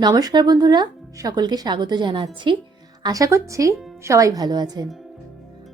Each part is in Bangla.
নমস্কার বন্ধুরা, সকলকে স্বাগত জানাচ্ছি। আশা করছি সবাই ভালো আছেন।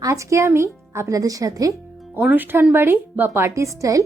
আজকে আমি আপনাদের সাথে অনুষ্ঠান বাড়ি বা পার্টি স্টাইল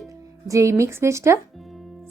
যেই মিক্স ভেজটা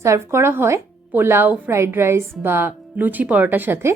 সার্ভ করা হয়, পোলাও, ফ্রাইড রাইস বা লুচি পরোটার সাথে,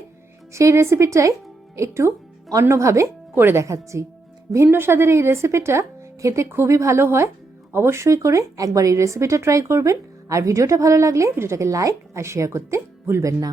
সেই রেসিপিটাই একটু অন্যভাবে করে দেখাচ্ছি। ভিন্ন স্বাদের এই রেসিপিটা খেতে খুবই ভালো হয়, অবশ্যই করে একবার এই রেসিপিটা ট্রাই করবেন। আর ভিডিওটা ভালো লাগলে ভিডিওটাকে লাইক আর শেয়ার করতে ভুলবেন না।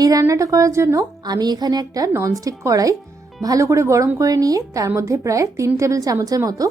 এই রান্নাটা করার জন্য আমি এখানে একটা ননস্টিক কড়াই ভালো করে গরম করে নিয়ে তার মধ্যে প্রায় তিন টেবিল চামচের মতো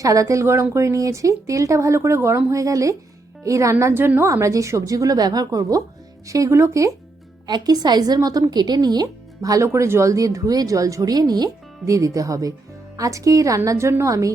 সাদা তেল গরম করে নিয়েছি। তেলটা ভালো করে গরম হয়ে গেলে এই রান্নার জন্য আমরা যে সবজিগুলো ব্যবহার করব সেইগুলোকে একই সাইজের মতন কেটে নিয়ে ভালো করে জল দিয়ে ধুয়ে জল ঝরিয়ে নিয়ে দিয়ে দিতে হবে। আজকে এই রান্নার জন্য আমি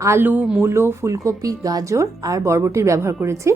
আলু, মূলো, ফুলকপি, গাজর আর বরবটির ব্যবহার করেছি।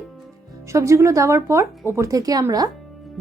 সবজিগুলো দেওয়ার পর ওপর থেকে আমরা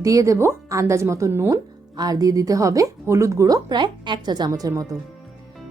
দিয়ে দেব আন্দাজ মতো নুন আর দিয়ে দিতে হবে হলুদ গুঁড়ো প্রায় এক চা চামচের মতো।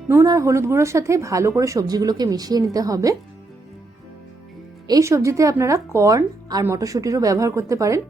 নুন আর হলুদ গুঁড়োর সাথে ভালো করে সবজিগুলোকে মিশিয়ে নিতে হবে। এই সবজিতে আপনারা কর্ন আর মটরশুঁটিরও ব্যবহার করতে পারেন।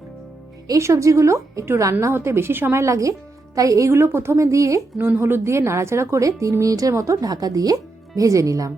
এই সবজিগুলো একটু রান্না হতে বেশি সময় লাগে, তাই এইগুলো প্রথমে দিয়ে নুন হলুদ দিয়ে নাড়াচাড়া করে তিন মিনিটের মতো ঢাকা দিয়ে ভেজে নিলাম।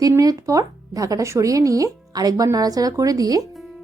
তিন মিনিট পর ঢাকাটা সরিয়ে নিয়ে আরেকবার নাড়াচাড়া করে দিয়ে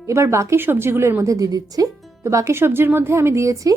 এবার বাকি সবজিগুলো এর মধ্যে দিয়ে দিচ্ছি। তো বাকি সবজির মধ্যে আমি দিয়েছি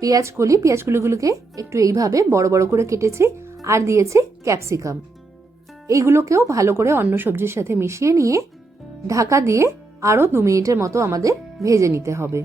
পেঁয়াজ কলি। পেঁয়াজ কলিগুলোকে একটু এইভাবে বড় বড় করে কেটেছি আর দিয়েছি ক্যাপসিকাম। এইগুলোকেও ভালো করে অন্য সবজির সাথে মিশিয়ে নিয়ে ঢাকা দিয়ে আরও দু মিনিটের মতো আমাদের ভেজে নিতে হবে।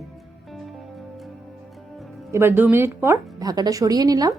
এবার দু মিনিট পর ঢাকাটা সরিয়ে নিলাম।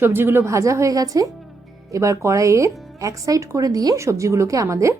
সবজিগুলো ভাজা হয়ে গেছে। এবার কড়াইয়ের এক সাইড করে দিয়ে সবজিগুলোকে আমাদের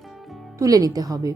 তুলে নিতে হবে।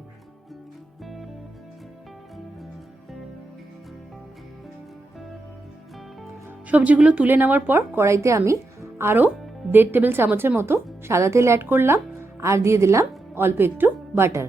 সবজিগুলো তুলে নেওয়ার পর কড়াইতে আমি আরও দেড় টেবিল চামচের মতো সাদা তেল অ্যাড করলাম আর দিয়ে দিলাম অল্প একটু বাটার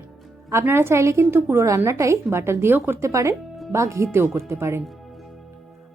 আপনারা চাইলে কিন্তু পুরো রান্নাটাই বাটার দিয়েও করতে পারেন বা ঘিতেও করতে পারেন।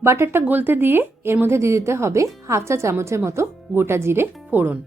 বাটারটা গলতে দিয়ে এর মধ্যে দিয়ে দিতে হবে হাফ চা চামচের মতো গোটা জিরে ফোড়ন।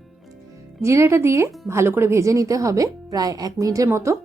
জিরেটা দিয়ে ভালো করে ভেজে নিতে হবে প্রায় এক মিনিটের মতো।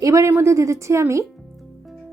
এবার এর মধ্যে দিয়ে দিচ্ছি আমি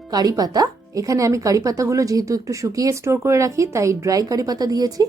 কারি পাতা। এখানে আমি কারি পাতাগুলো যেহেতু একটু শুকিয়ে স্টোর করে রাখি, তাই ড্রাই কারি পাতা দিয়েছি।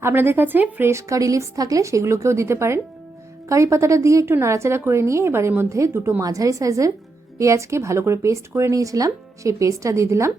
আপনাদের কাছে ফ্রেশ কারি লিভস থাকলে সেগুলোকেও দিতে পারেন। কারি পাতাটা দিয়ে একটু নাড়াচাড়া করে নিয়ে এবার এর মধ্যে দুটো মাঝারি সাইজের পেঁয়াজকে ভালো করে পেস্ট করে নিয়েছিলাম। সেই পেস্টটা দিয়ে দিলাম।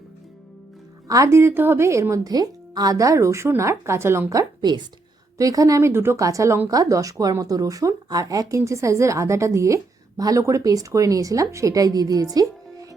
আর দিয়ে দিতে হবে এর মধ্যে আদা, রসুন আর কাঁচা লঙ্কার পেস্ট তো এখানে আমি দুটো কাঁচা লঙ্কা, দশ কোয়ার মতো রসুন আর এক ইঞ্চি সাইজের আদাটা দিয়ে ভালো করে পেস্ট করে নিয়েছিলাম, সেটাই দিয়ে দিয়েছি।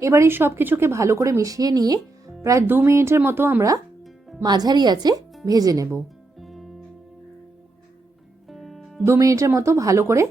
এবার এই সব কিছুকে ভালো করে মিশিয়ে নিয়ে প্রায় দু মিনিটের মতো আমরা মাঝারি আছে ভেজে নেব। দু মিনিটের মতো ভালো করে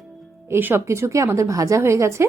এই সব কিছুকে আমাদের ভাজা হয়ে গেছে।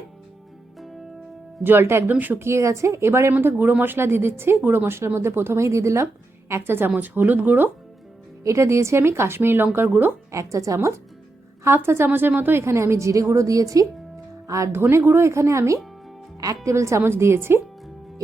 জলটা একদম শুকিয়ে গেছে। এবার এর মধ্যে গুঁড়ো মশলা দিয়ে দিচ্ছি। গুঁড়ো মশলার মধ্যে প্রথমেই দিয়ে দিলাম এক চা চামচ হলুদ গুঁড়ো, এটা দিয়েছি আমি কাশ্মীরি লঙ্কার গুঁড়ো এক চা চামচ, হাফ চা চামচের মতো এখানে আমি জিরে গুঁড়ো দিয়েছি, আর ধনে গুঁড়ো এখানে আমি এক টেবিল চামচ দিয়েছি।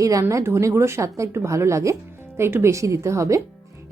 এই রান্নায় ধনে গুঁড়োর স্বাদটা একটু ভালো লাগে, তাই একটু বেশি দিতে হবে।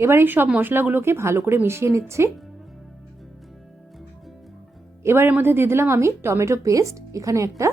এবার এই সব মশলাগুলোকে ভালো করে মিশিয়ে নিচ্ছি। এবার এর মধ্যে দিয়ে দিলাম আমি টমেটো পেস্ট, এখানে একটা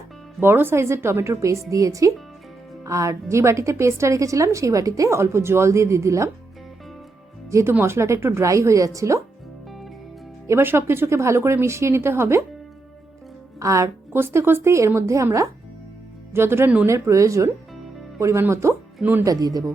বড় সাইজের টমেটোর পেস্ট দিয়েছি। আর যে বাটিতে পেস্টটা রেখেছিলাম, সেই বাটিতে অল্প জল দিয়ে দিয়ে দিলাম। যেহেতু মশলাটা একটু ড্রাই হয়ে যাচ্ছিল, এবার সব কিছুকে ভালো করে মিশিয়ে নিতে হবে। আর কষতে কষতেই এর মধ্যে আমরা যতটা নুনের প্রয়োজন পরিমাণ মতো নুনটা দিয়ে দেব।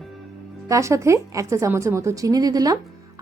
তার সাথে এক চা চামচের মতো চিনি দিয়ে দিলাম,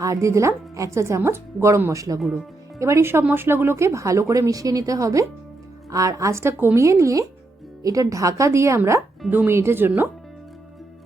আর দিয়ে দিলাম এক চা চামচ গরম মশলা গুঁড়ো। এবার এই সব মশলাগুলোকে ভালো করে মিশিয়ে নিতে হবে, আর আঁচটা কমিয়ে নিয়ে এটা ঢাকা দিয়ে আমরা দু মিনিটের জন্য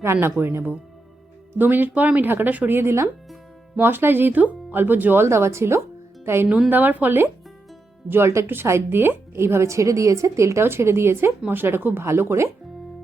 রান্না করে নেব। দু মিনিট পর আমি ঢাকাটা সরিয়ে দিলাম। মশলায় যেহেতু অল্প জল দেওয়া ছিল, তাই নুন দেওয়ার ফলে জলটা একটু সাইড দিয়ে এইভাবে ছেড়ে দিয়েছে, তেলটাও ছেড়ে দিয়েছে, মশলাটা খুব ভালো করে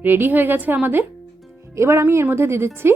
রেডি হয়ে গেছে আমাদের। এবার আমি এর মধ্যে দিয়ে দিচ্ছি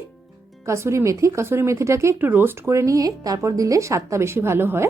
কাসুরি মেথি। কাসুরি মেথিটাকে একটু রোস্ট করে নিয়ে তারপর দিলে স্বাদটা বেশি ভালো হয়।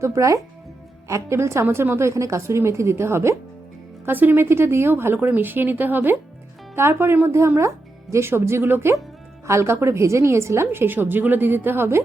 তো প্রায় এক টেবিল চামচের মতো এখানে কাসুরি মেথি দিতে হবে। কাসুরি মেথিটা দিয়েও ভালো করে মিশিয়ে নিতে হবে। তারপর এর মধ্যে আমরা যে সবজিগুলোকে হালকা করে ভেজে নিয়েছিলাম, সেই সবজিগুলো দিয়ে দিতে হবে।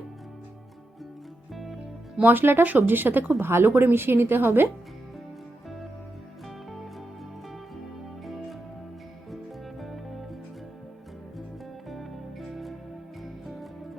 মশলাটা সবজির সাথে খুব ভালো করে মিশিয়ে নিতে হবে।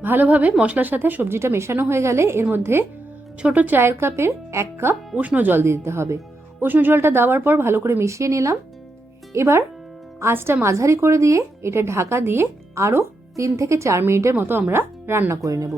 ভালোভাবে মশলার সাথে সবজিটা মেশানো হয়ে গেলে এর মধ্যে ছোট চায়ের কাপের এক কাপ উষ্ণ জল দিয়ে দিতে হবে। উষ্ণ জলটা দেওয়ার পর ভালো করে মিশিয়ে নিলাম। এবার আঁচটা মাঝারি করে দিয়ে এটা ঢাকা দিয়ে আরও তিন থেকে চার মিনিটের মতো আমরা রান্না করে নেব।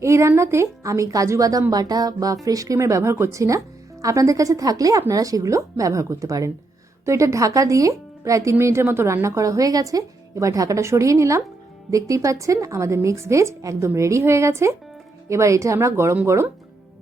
এই রান্নাতে আমি কাজু বাদাম বাটা বা ফ্রেশ ক্রিমের ব্যবহার করছি না। আপনাদের কাছে থাকলে আপনারা সেগুলো ব্যবহার করতে পারেন। তো এটা ঢাকা দিয়ে প্রায় তিন মিনিটের মতো রান্না করা হয়ে গেছে। এবার ঢাকাটা সরিয়ে নিলাম। দেখতেই পাচ্ছেন, আমাদের মিক্স ভেজ একদম রেডি হয়ে গেছে। এবার এটা আমরা গরম গরম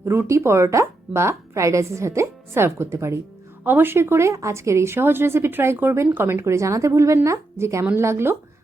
রুটি, পরোটা বা ফ্রাইড রাইসের সাথে সার্ভ করতে পারি। অবশ্যই করে আজকের এই সহজ রেসিপি ট্রাই করবেন। কমেন্ট করে জানাতে ভুলবেন না যে কেমন লাগল।